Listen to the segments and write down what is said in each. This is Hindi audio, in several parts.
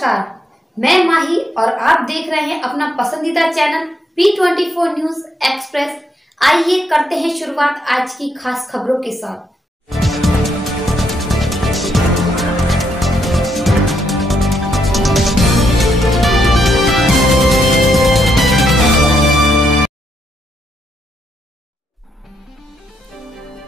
नमस्कार। मैं माही और आप देख रहे हैं अपना पसंदीदा channel P twenty four news express आइए करते हैं शुरुआत आज की खास खबरों के साथ।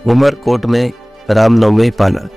उमरकोट में रामनवमी पालन।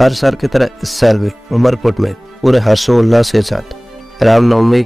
हर साल की तरह इस साल भी उमरकोट में पूरे हर्षोल्लास के साथ रामनवमी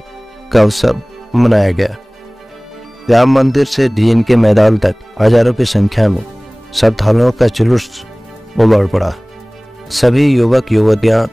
का उत्सव मनाया गया। राम मंदिर से डीएन के मैदान तक हज़ारों की संख्या में श्रद्धालुओं का जुलूस उमड़ पड़ा। सभी युवक, युवतियाँ,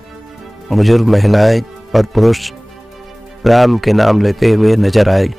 बुज़ुर्ग, महिलाएँ और पुरुष राम के नाम लेते हुए नज़र आए।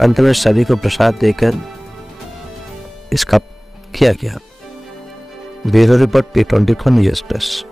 अंत में सभी को प्रसाद देकर इसका किया गया। Bureau report, P twenty four news press.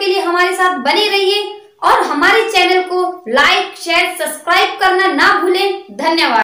की लिए हमारे साथ बने रहिए और हमारे चैनल को लाइक शेयर सब्सक्राइब करना ना भूलें। धन्यवाद।